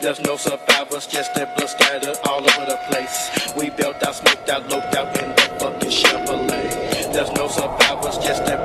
There's no survivors, just that blood scattered all over the place. We built out, smoked out, loped out in the fucking Chevrolet. There's no survivors, just that